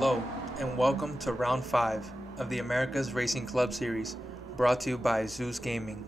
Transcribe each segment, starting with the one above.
Hello, and welcome to round 5 of the America's Racing Club Series, brought to you by Zeus Gaming.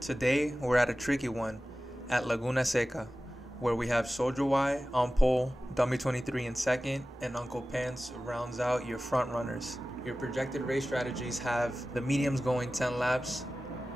Today, we're at a tricky one at Laguna Seca, where we have Soldier Y on pole, Dummy 23 in second, and Uncle Pants rounds out your front runners. Your projected race strategies have the mediums going 10 laps,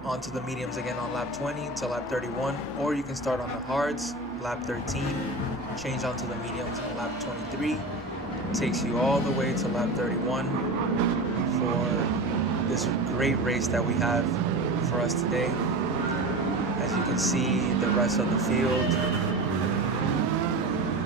onto the mediums again on lap 20 to lap 31, or you can start on the hards, lap 13, change onto the mediums on lap 23, takes you all the way to lap 31 for this great race that we have for us today. As you can see, the rest of the field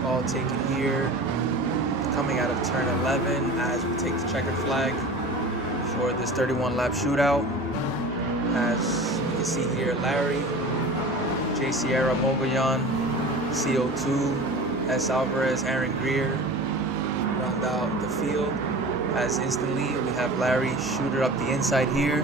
all taken here, coming out of turn 11 as we take the checkered flag for this 31 lap shootout. As you can see here, Larry, J. Sierra Mogollon, CO2, S. Alvarez, Aaron Greer round out the field. As instantly we have Larry shooter up the inside here,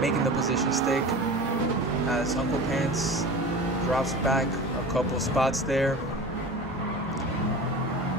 making the position stick. As Uncle Pants drops back a couple spots there.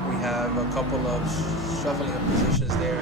We have a couple of shuffling of positions there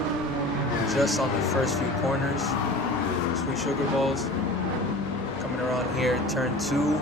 just on the first few corners. Sweet Sugar Balls. Coming around here, turn two.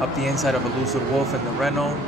Up the inside of Elusive Wolf in the Renault.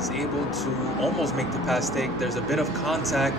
Is able to almost make the pass take. There's a bit of contact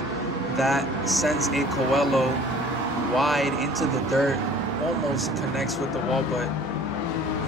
that sends a Coelho wide into the dirt. Almost connects with the wall, but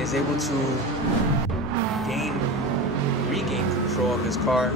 is able to gain, regain control of his car.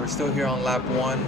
We're still here on lap one.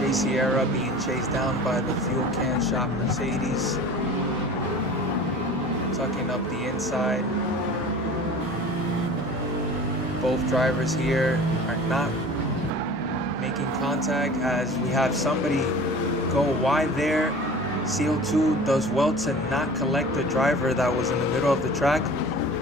J Sierra being chased down by the fuel can shop Mercedes. Tucking up the inside. Both drivers here are not making contact as we have somebody go wide there. CO2 does well to not collect the driver that was in the middle of the track,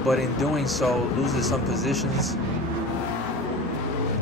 but in doing so loses some positions.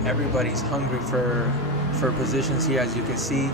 Everybody's hungry for for positions here as you can see.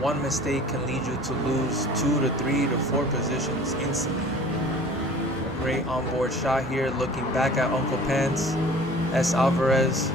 One mistake can lead you to lose two to three to four positions instantly. A great onboard shot here looking back at Uncle Pants, S. Alvarez,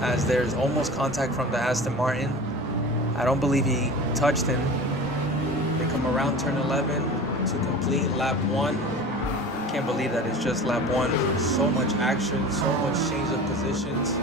as there's almost contact from the Aston Martin. I don't believe he touched him. They come around turn 11 to complete lap one. Can't believe that it's just lap one. So much action, so much change of positions.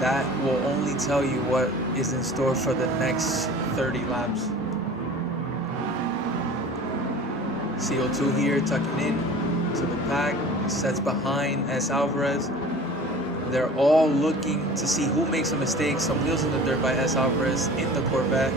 That will only tell you what is in store for the next 30 laps. CO2 here tucking in to the pack, sets behind S. Alvarez. They're all looking to see who makes a mistake. Some wheels in the dirt by S. Alvarez in the Corvette.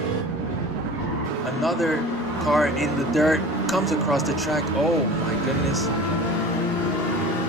Another car in the dirt comes across the track. Oh my goodness.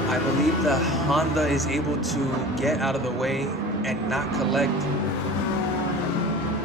I believe the Honda is able to get out of the way and not collect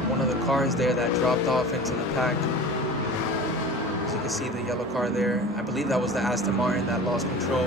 one of the cars there that dropped off into the pack. Can see the yellow car there. I believe that was the Aston Martin that lost control.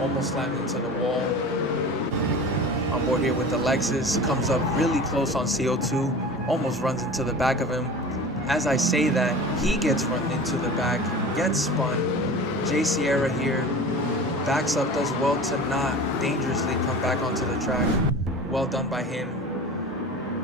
Almost slammed into the wall on board here with the Lexus, comes up really close on CO2, almost runs into the back of him. As I say that, he gets run into the back, gets spun. J Sierra here backs up, does well to not dangerously come back onto the track. Well done by him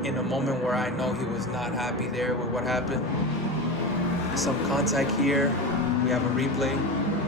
in a moment where I know he was not happy there with what happened. Some contact here. We have a replay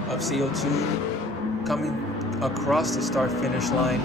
of CO2 coming across the start finish line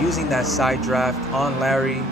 using that side draft on Larry,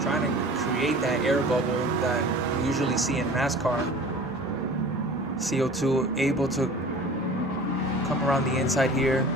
trying to create that air bubble that we usually see in NASCAR. CO2 able to come around the inside here,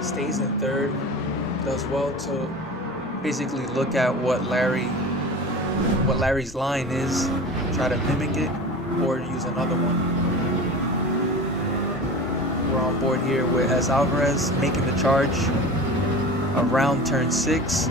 stays in third, does well to basically look at what Larry, what Larry's line is, try to mimic it, or use another one. We're on board here with S. Alvarez making the charge around turn six.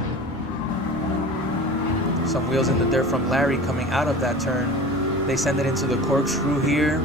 Some wheels in the dirt from Larry coming out of that turn. They send it into the corkscrew here.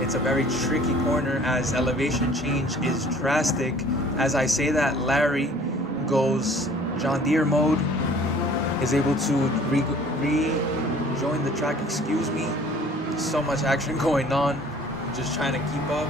It's a very tricky corner as elevation change is drastic. As I say that, Larry goes John Deere mode, is able to rejoin re the track, excuse me. So much action going on, just trying to keep up.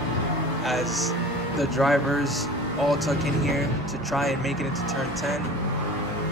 as the drivers all tuck in here to try and make it into turn 10.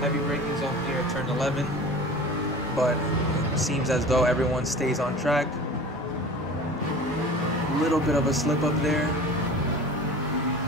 Heavy braking zone here at turn 11, but it seems as though everyone stays on track. A Little bit of a slip up there.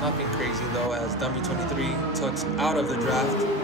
Nothing crazy though, as Dummy 23 tucks out of the draft.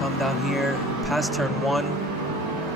Come down here past turn one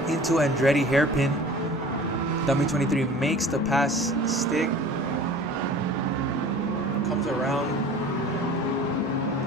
into Andretti hairpin. Dummy 23 makes the pass stick, comes around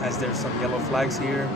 as there's some yellow flags here.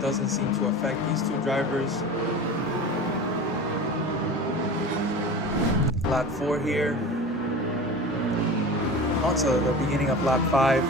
Doesn't seem to affect these two drivers. Lap 4 here. Onto the beginning of lap 5.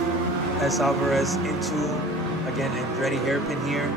S. Alvarez into, again, Andretti hairpin here.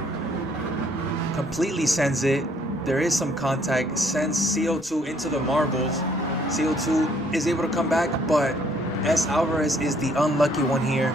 Completely sends it. There is some contact. Sends CO2 into the marbles. CO2 is able to come back, but S. Alvarez is the unlucky one here.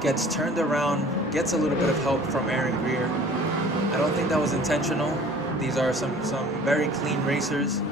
Gets turned around, gets a little bit of help from Aaron Greer. I don't think that was intentional. These are some, some very clean racers.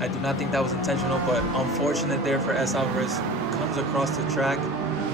I do not think that was intentional, but unfortunate there for S. Alvarez. Comes across the track,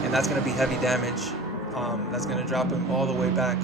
and that's going to be heavy damage. Um, that's going to drop him all the way back.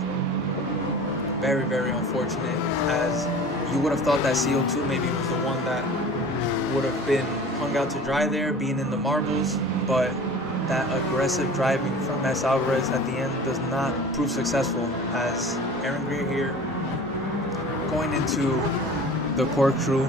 Very, very unfortunate, as you would have thought that CO2 maybe was the one that would have been hung out to dry there, being in the marbles, but that aggressive driving from S. Alvarez at the end does not prove successful, as Aaron Greer here going into the corkscrew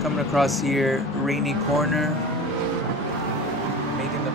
coming across here, Rainey Corner,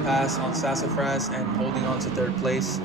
pass on Sassafras and holding on to third place.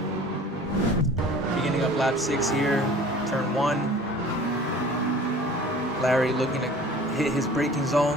Beginning of lap six here, turn one. Larry looking to hit his braking zone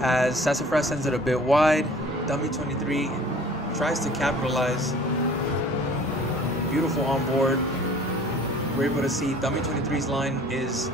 as Sassafras sends it a bit wide. Dummy 23 tries to capitalize. Beautiful on board. We're able to see Dummy 23's line is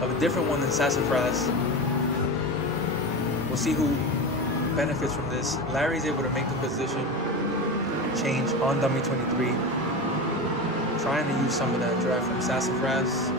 of a different one than Sassafras. We'll see who benefits from this. Larry's able to make the position change on dummy 23. Trying to use some of that draft from Sassafras.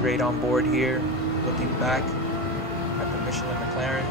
Great on board here. Looking back at the Michelin McLaren.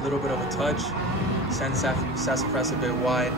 A little bit of a touch. Sends Sassafras a bit wide.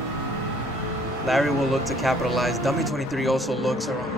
Larry will look to capitalize. Dummy 23 also looks around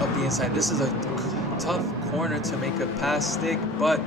up the inside. This is a tough corner to make a pass stick, but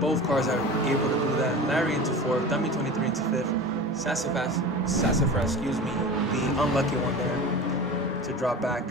both cars are able to do that. Larry into fourth, Dummy 23 into fifth, Sassafras, Sassafras, excuse me, the unlucky one there to drop back.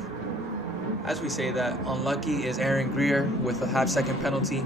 As we say that, unlucky is Aaron Greer with a half second penalty.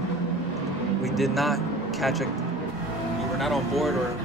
We did not catch a, we were not on board or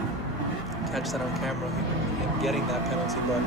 catch that on camera in getting that penalty, but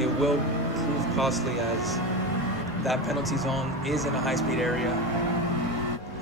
it will prove costly as that penalty zone is in a high-speed area.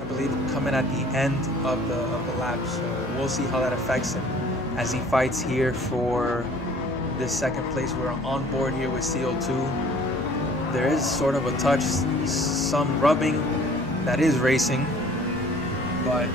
I believe coming at the end of the of the lap, so we'll see how that affects him as he fights here for this second place. We're on board here with CO2. There is sort of a touch, some rubbing that is racing, but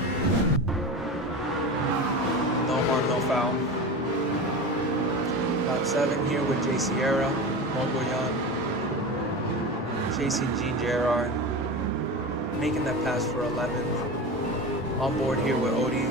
no harm, no foul. Lap seven here with J Sierra, Mogollon, chasing Gene Gerard, making that pass for 11th. On board here with Ody,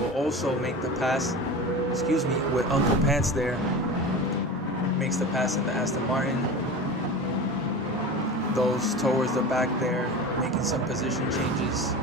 will also make the pass, excuse me, with Uncle Pants there. Makes the pass in the Aston Martin. Those towards the back there, making some position changes.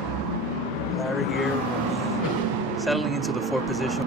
Larry here will be settling into the fourth position.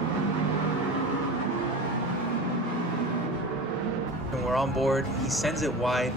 And we're on board. He sends it wide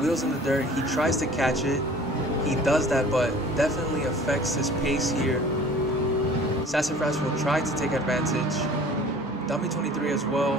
wheels in the dirt. He tries to catch it. He does that, but definitely affects his pace here. Sassafras will try to take advantage. Dummy 23 as well,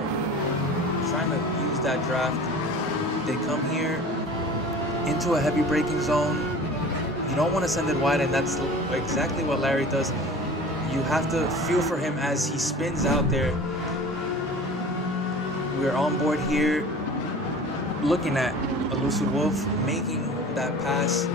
trying to use that draft. They come here into a heavy braking zone. You don't want to send it wide, and that's exactly what Larry does. You have to feel for him as he spins out there. We're on board here looking at Elusive Wolf making that pass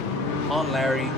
on Larry.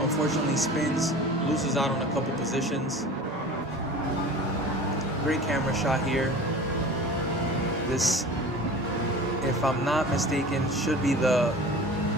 Unfortunately spins, loses out on a couple positions. Great camera shot here. This, if I'm not mistaken, should be the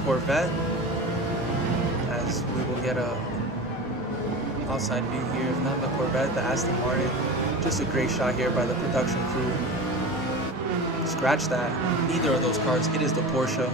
Corvette. As we will get a outside view here. If not the Corvette, the Aston Martin. Just a great shot here by the production crew. Scratch that. Neither of those cars. It is the Porsche.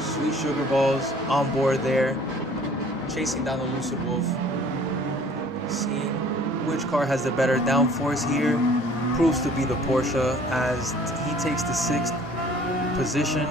Sweet Sugar Balls on board there. Chasing down the Lucid Wolf. Seeing which car has the better downforce here. Proves to be the Porsche as he takes the sixth position.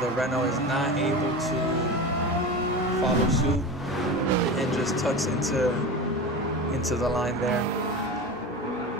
The Renault is not able to follow suit and just tucks into into the line there.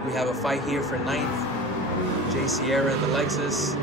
We have a fight here for ninth. Jay Sierra in the Lexus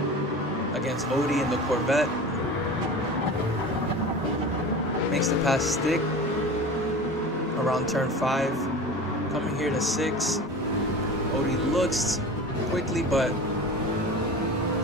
against Ody in the Corvette. Makes the pass stick around turn five. Coming here to six. Ody looks quickly, but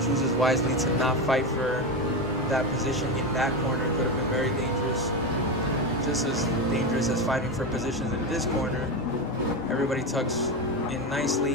chooses wisely to not fight for that position in that corner. Could have been very dangerous. Just as dangerous as fighting for positions in this corner. Everybody tucks in nicely.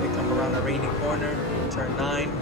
They come around the Rainey corner, turn 9.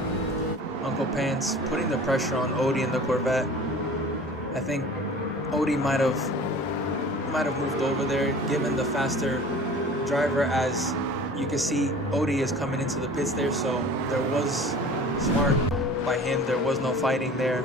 Uncle Pants putting the pressure on Ody in the Corvette. I think Ody might have might have moved over there given the faster driver as you can see Ody is coming into the pits there so there was smart by him there was no fighting there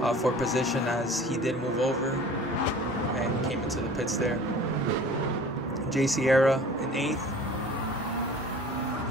uh, for position as he did move over and came into the pits there Jay Sierra in eighth.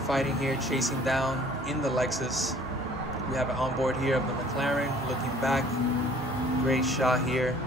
Fighting here, chasing down in the Lexus. We have an onboard here of the McLaren, looking back. Great shot here.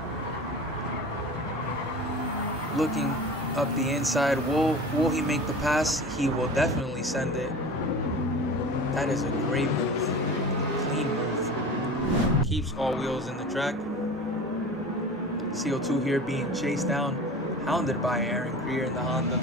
Looking up the inside. Will will he make the pass? He will definitely send it. That is a great move. Clean move. Keeps all wheels in the track. CO2 here being chased down hounded by Aaron Greer in the Honda.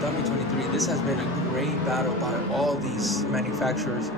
Dummy 23, this has been a great battle by all these manufacturers.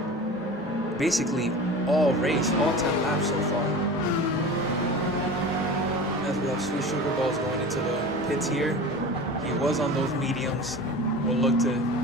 Basically, all race, all 10 laps so far. As we have Sweet Sugar Balls going into the pits here. He was on those mediums. We'll look to. Um,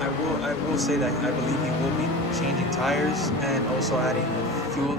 I will. I will say that I believe he will be changing tires and also adding fuel,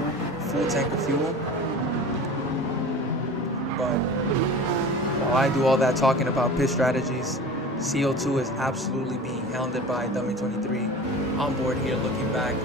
full tank of fuel. But while I do all that talking about pit strategies, CO2 is absolutely being hounded by Dummy 23. On board here, looking back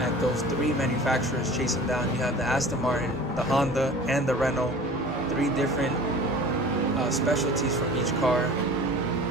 at those three manufacturers chasing down. You have the Aston Martin, the Honda, and the Renault. Three different uh, specialties from each car,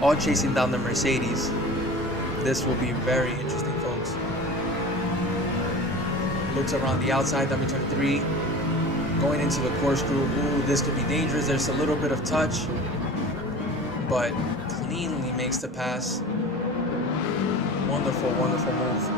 all chasing down the Mercedes. This will be very interesting, folks. Looks around the outside, Dummy 23 going into the corkscrew. Ooh, this could be dangerous. There's a little bit of touch, but cleanly makes the pass. Wonderful, wonderful move.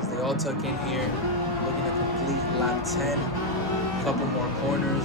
As they all tuck in here, looking to complete lap 10. Couple more corners.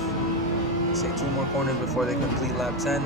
Say two more corners before they complete lap 10.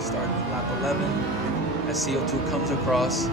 Start with lap 11. As CO2 comes across,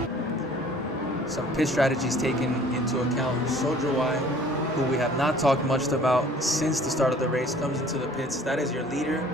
some pit strategies taken into account. Soldier Y who we have not talked much about since the start of the race, comes into the pits. That is your leader.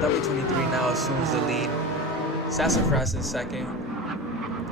W23 now assumes the lead. Sassafras in second.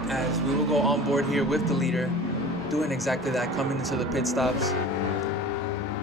As we will go on board here with the leader, doing exactly that, coming into the pit stops.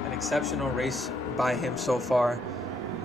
An exceptional race by him so far.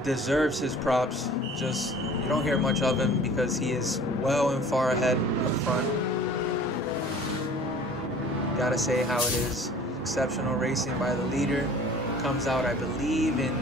Deserves his props. Just, you don't hear much of him because he is well and far ahead up front. Gotta say how it is exceptional racing by the leader. Comes out, I believe, in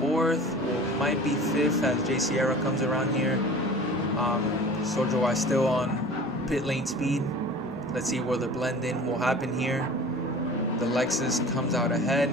fourth, or might be fifth as Jay Sierra comes around here. Um, Y still on pit lane speed. Let's see where the blend in will happen here. The Lexus comes out ahead,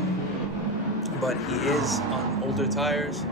but he is on older tires.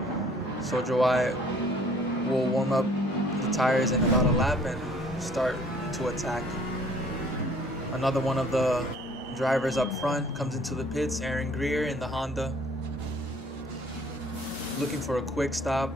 Y will warm up the tires in about a lap and start to attack. Another one of the Drivers up front, comes into the pits, Aaron Greer in the Honda. Looking for a quick stop.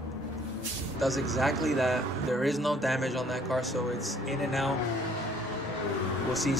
Does exactly that. There is no damage on that car, so it's in and out. We'll see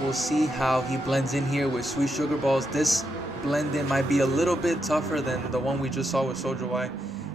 we'll see how he blends in here with Sweet Sugar Balls. This blend in might be a little bit tougher than the one we just saw with Soldier Y.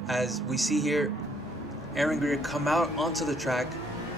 As we see here, Aaron Greer come out onto the track.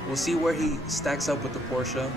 We'll see where he stacks up with the Porsche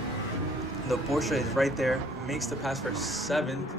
The Porsche is right there, makes the pass for seventh.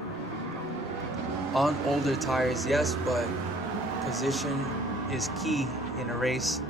On older tires, yes, but position is key in a race.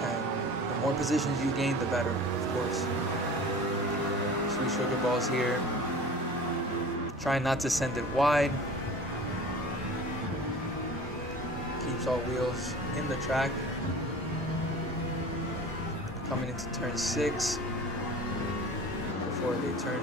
And the more positions you gain, the better, of course. Sweet sugar balls here. Trying not to send it wide. Keeps all wheels in the track. Coming into turn six before they turn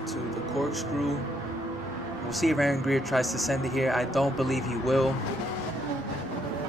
into the corkscrew. We'll see if Aaron Greer tries to send it here. I don't believe he will.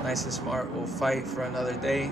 Nice and smart will fight for another day.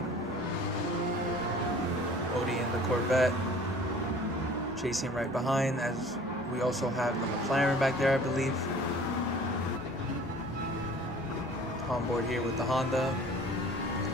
Ody in the Corvette. Chasing right behind as we also have the McLaren back there, I believe. On board here with the Honda.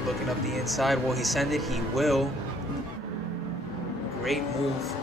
Looking up the inside. Will he send it? He will. Great move.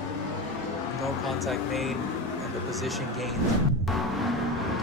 No contact made and the position gained.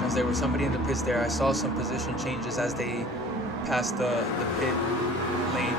As there was somebody in the pits there, I saw some position changes as they passed the, the pit lane.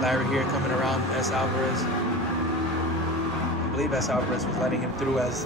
Larry here coming around S. Alvarez. I believe S. Alvarez was letting him through as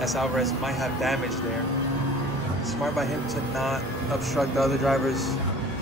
S. Alvarez might have damage there. Smart by him to not obstruct the other driver's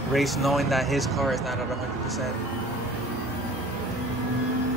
race knowing that his car is not at 100%.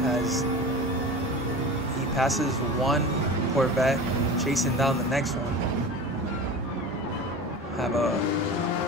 As passes one Corvette, chasing down the next one. Have a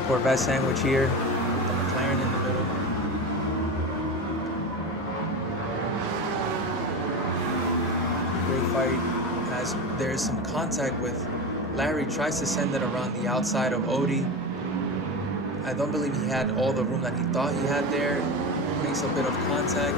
Corvette sandwich here, the McLaren in the middle. Great fight as there's some contact with Larry tries to send it around the outside of Ody. I don't believe he had all the room that he thought he had there. Makes a bit of contact,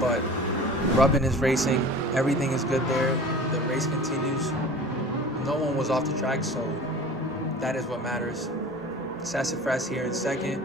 but Rubbin is racing. Everything is good there. The race continues. No one was off the track, so that is what matters. Sassafras here in second.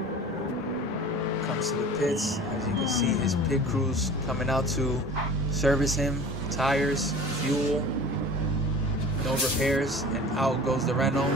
Comes to the pits. As you can see, his pit crews coming out to service him. Tires, fuel, no repairs, and out goes the Renault.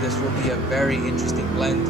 This will be a very interesting blend.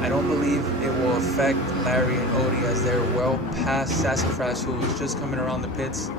I don't believe it will affect Larry and Ody as they're well past Sassafras, who is just coming around the pits.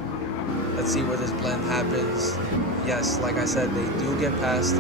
Let's see where this blend happens. Yes, like I said, they do get past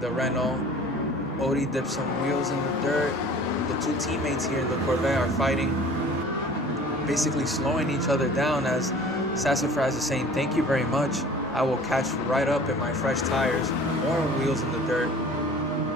the Renault. Ody dips some wheels in the dirt. The two teammates here in the Corvette are fighting, basically slowing each other down as Sassafras is saying, thank you very much. I will catch right up in my fresh tires. More wheels in the dirt.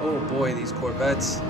Oh boy, these Corvettes.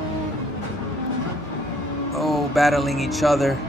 Oh, battling each other.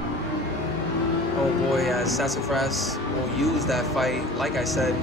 Oh boy, as Sassafras will use that fight, like I said,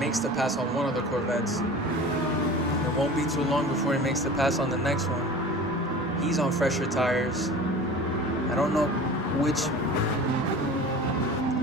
makes the pass on one of the Corvettes. It won't be too long before he makes the pass on the next one. He's on fresher tires. I don't know which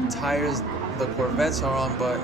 tires the Corvettes are on, but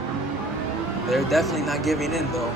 they're definitely not giving in though.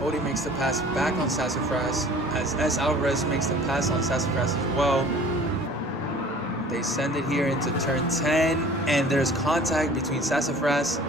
Ody makes the pass back on Sassafras as S. Alvarez makes the pass on Sassafras as well. They send it here into turn 10 and there's contact between Sassafras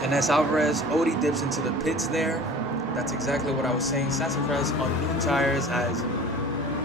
and S. Alvarez. Ody dips into the pits there. That's exactly what I was saying. Sassafras on new tires as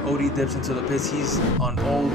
Ody dips into the pits. He's on old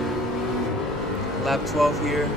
lap 12 here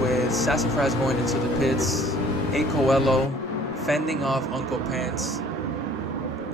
with Sassafras going into the pits, A. Coelho fending off Uncle Pants,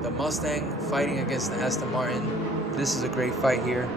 the Mustang fighting against the Aston Martin. This is a great fight here.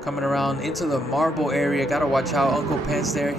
Coming around into the marble area, gotta watch out, Uncle Pants there.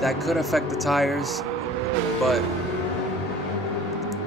That could affect the tires, but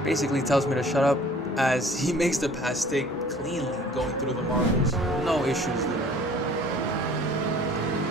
basically tells me to shut up as he makes the pass stick cleanly going through the marbles. No issues there.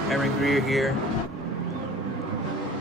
Aaron Greer here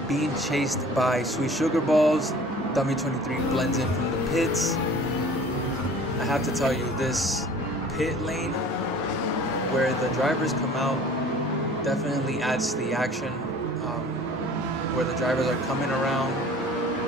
being chased by Sweet Sugar Balls. Dummy 23 blends in from the pits. I have to tell you, this pit lane where the drivers come out definitely adds to the action. Um, where the drivers are coming around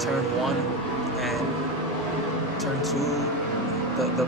turn one and turn two, the, the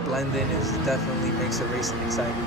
is definitely makes the racing exciting.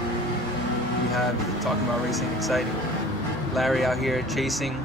We have talking about racing exciting. Larry out here chasing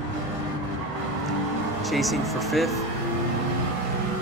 chasing for fifth.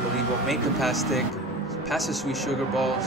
Believe will make the pass stick. Pass the sweet sugar balls.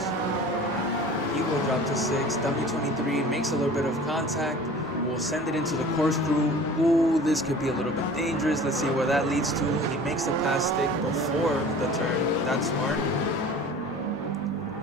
He will drop to six. W23 makes a little bit of contact. Will send it into the corkscrew. Ooh, this could be a little bit dangerous. Let's see where that leads to. He makes the pass stick before the turn. That's smart.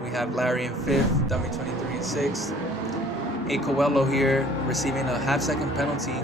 We have Larry in fifth, W23 in sixth. A Coelho here receiving a half second penalty.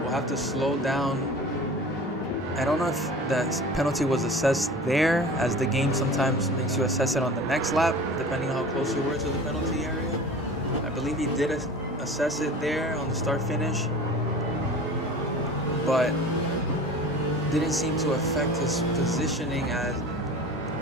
We'll have to slow down. I don't know if that penalty was assessed there, as the game sometimes makes you assess it on the next lap, depending on how close you were to the penalty area. I believe he did assess it there on the start finish, but didn't seem to affect his positioning as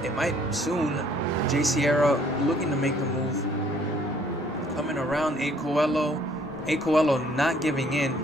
it might soon. J Sierra looking to make the move. Coming around A Coelho. A Coelho not giving in.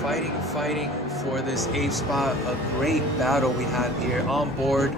Fighting, fighting for this eighth spot. A great battle we have here on board.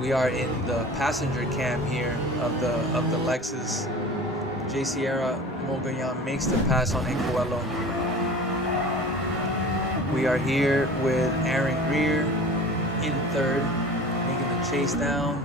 We are in the passenger cam here of the of the Lexus. J Sierra Mogollon makes the pass on A Coelho. We are here with Aaron Greer in third, making the chase down.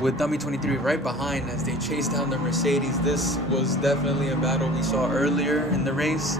With Dummy 23 right behind as they chase down the Mercedes. This was definitely a battle we saw earlier in the race.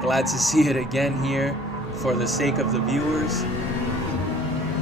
Glad to see it again here for the sake of the viewers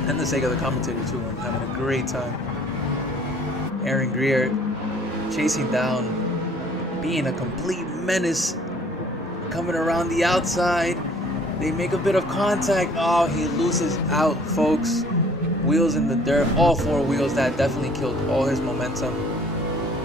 and the sake of the commentator too. I'm having a great time. Aaron Greer chasing down, being a complete menace, coming around the outside. They make a bit of contact. Oh, he loses out, folks. Wheels in the dirt. All four wheels. That definitely killed all his momentum.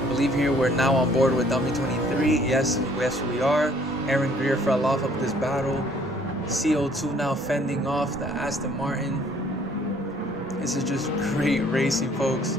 I believe here we're now on board with Dummy 23. Yes, yes, we are. Aaron Greer fell off of this battle. CO2 now fending off the Aston Martin. This is just great racing, folks.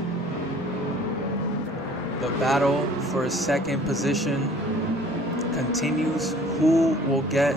The battle for second position continues. Who will get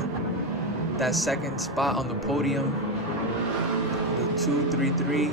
that second spot on the podium. The 233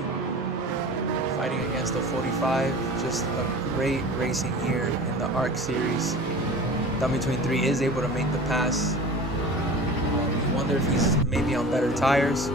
fighting against the 45. Just a great racing here in the ARC series. Dummy 23 is able to make the pass. Um, you wonder if he's maybe on better tires.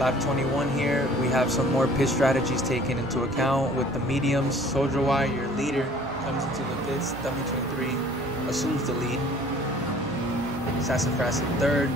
Lap 21 here, we have some more pit strategies taken into account with the mediums. Soldier Wire, your leader, comes into the pits. Dummy 23 assumes the lead. Sassafras in third.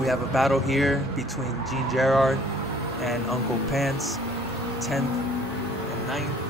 We have a battle here between Gene Gerard and Uncle Pants, 10th and 9th.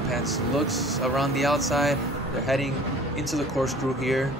Pants looks around the outside. They're heading into the corkscrew here.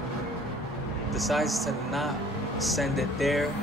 Decides to not send it there.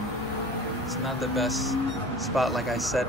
It's not the best spot, like I said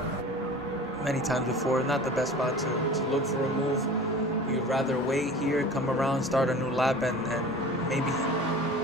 many times before. Not the best spot to, to look for a move. You'd rather wait here, come around, start a new lap, and, and maybe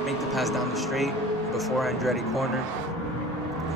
make the pass down the straight before Andretti corner,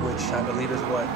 which I believe is what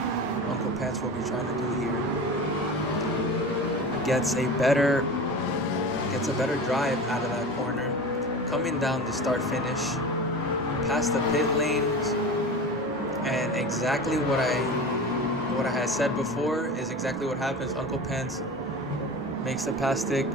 Uncle Pants will be trying to do here. Gets a better gets a better drive out of that corner, coming down the start finish, past the pit lanes, and exactly what I what I had said before is exactly what happens. Uncle Pants makes the pass stick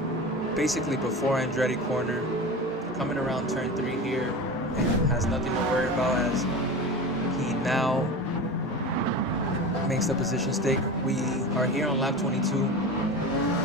basically before Andretti corner coming around turn three here and has nothing to worry about as he now makes the position stick. We are here on lap 22.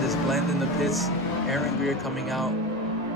This blend in the pits, Aaron Greer coming out,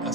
uh,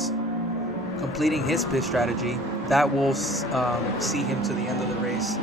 completing his pit strategy. That will um, see him to the end of the race.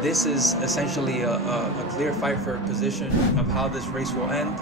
This is essentially a, a, a clear fight for position of how this race will end.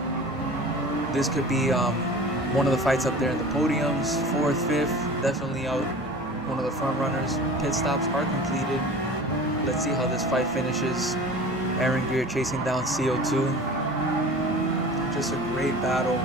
This could be um, one of the fights up there in the podiums, fourth, fifth, definitely out one of the front runners. Pit stops are completed. Let's see how this fight finishes. Aaron Greer chasing down CO2. Just a great battle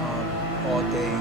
um, all day.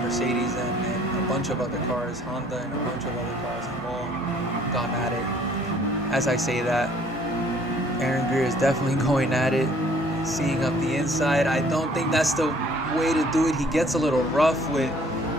Mercedes and, and a bunch of other cars, Honda and a bunch of other cars have all gone at it. As I say that, Aaron Greer is definitely going at it, seeing up the inside. I don't think that's the way to do it. He gets a little rough with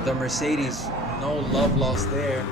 the Mercedes. No love lost there.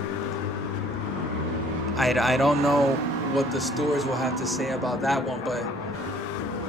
I, I don't know what the stewards will have to say about that one, but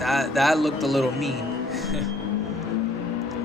that that looked a little mean.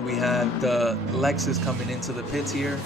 we had the Lexus coming into the pits here,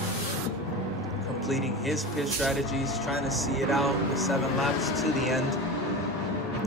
completing his pit strategies, trying to see it out with seven laps to the end.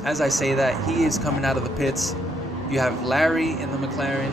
As I say that, he is coming out of the pits. You have Larry in the McLaren,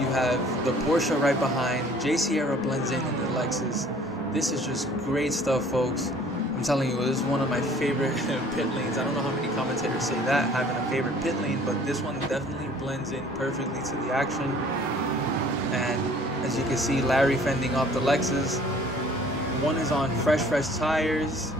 You have the Porsche right behind. J Sierra blends in in the Lexus. This is just great stuff, folks. I'm telling you, this is one of my favorite pit lanes. I don't know how many commentators say that, having a favorite pit lane, but this one definitely blends in perfectly to the action. And as you can see, Larry fending off the Lexus. One is on fresh, fresh tires,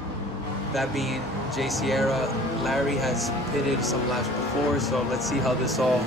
that being J Sierra. Larry has pitted some laps before, so let's see how this all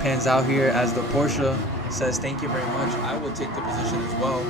pans out here as the Porsche says thank you very much. I will take the position as well.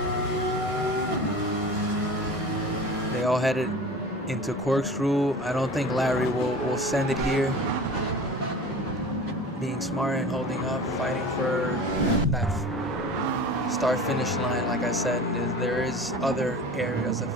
They all headed into corkscrew. I don't think Larry will, will send it here. Being smart and holding up, fighting for that start finish line. Like I said, there is other areas of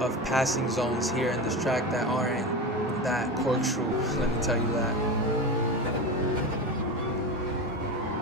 of passing zones here in this track that aren't that corkscrew. Let me tell you that.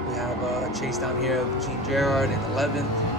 We have a chase down here of Gene Gerard in 11th.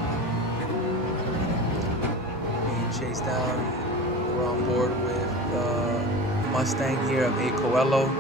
Chased down. We're on board with the Mustang here of A. Coelho.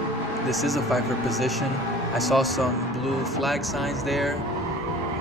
This is a fight for position. I saw some blue flag signs there.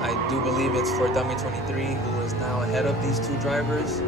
I do believe it's for Dummy 23, who is now ahead of these two drivers.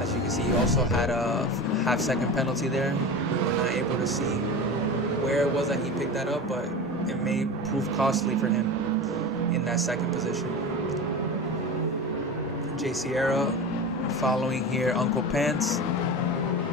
As you can see, he also had a half second penalty there. We were not able to see where it was that he picked that up, but it may prove costly for him in that second position. J Sierra following here Uncle Pants.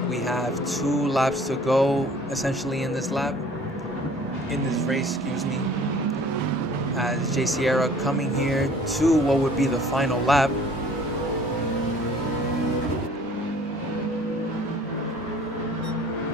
We have two laps to go essentially in this lap, in this race, excuse me. As J Sierra coming here to what would be the final lap.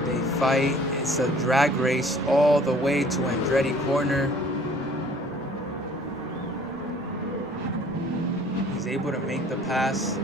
They fight. It's a drag race all the way to Andretti Corner. He's able to make the pass.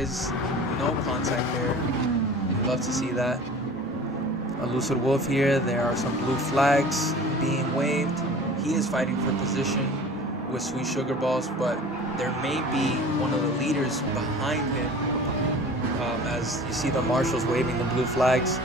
Is no contact there. Love to see that. A Lucid Wolf here. There are some blue flags being waved. He is fighting for position with Sweet Sugar Balls, but there may be one of the leaders behind him um, as you see the marshals waving the blue flags.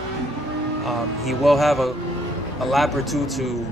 Um, he will have a, a lap or two to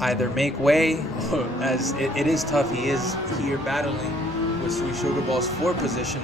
either make way, as it, it is tough. He is here battling with Sweet Sugar Ball's for position.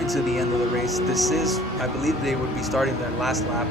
Coming to the end of the race, this is, I believe they would be starting their last lap.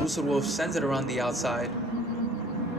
Lucid Wolf sends it around the outside.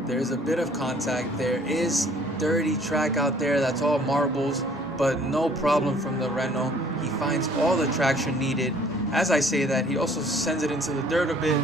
There's a bit of contact. There is dirty track out there. That's all marbles but no problem from the Renault. He finds all the traction needed. As I say that, he also sends it into the dirt a bit,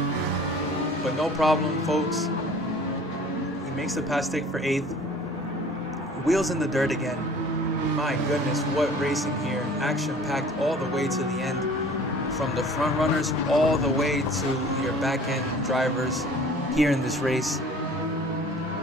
but no problem, folks. He makes the pass stick for eighth. Wheels in the dirt again. My goodness, what racing here. Action packed all the way to the end. From the front runners all the way to your back end drivers here in this race.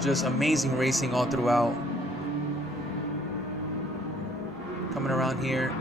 Just amazing racing all throughout. coming around here.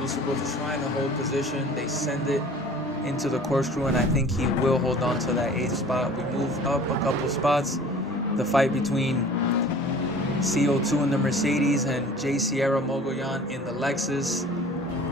Lucid is trying to hold position. They send it into the corkscrew, and I think he will hold on to that eighth spot. We move up a couple spots. The fight between CO2 in the Mercedes and J Sierra Mogollon in the Lexus.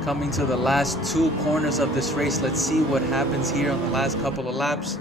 Coming to the last two corners of this race. Let's see what happens here on the last couple of laps.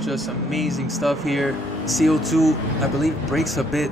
Just amazing stuff here. CO2, I believe, breaks a bit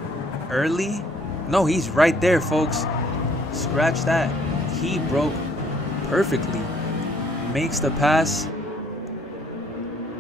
early no, he's right there, folks. Scratch that. He broke perfectly. Makes the pass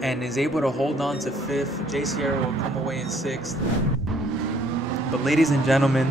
and is able to hold on to fifth. J Sierra will come away in sixth. But ladies and gentlemen,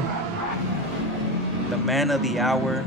the man of the hour,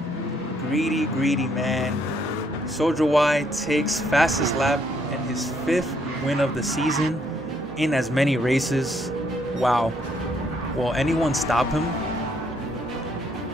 greedy, greedy man, Soldier Y takes fastest lap and his fifth win of the season in as many races. Wow. Will anyone stop him?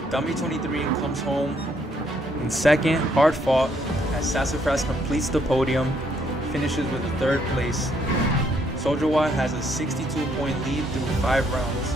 Dummy 23 comes home in second, hard fought, as Sassafras completes the podium, finishes with a third place. Soldier has a 62 point lead through five rounds.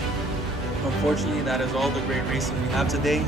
Unfortunately, that is all the great racing we have today.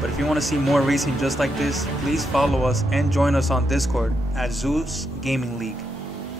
But if you want to see more racing just like this, please follow us and join us on Discord at Zeus Gaming League.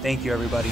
Thank you, everybody.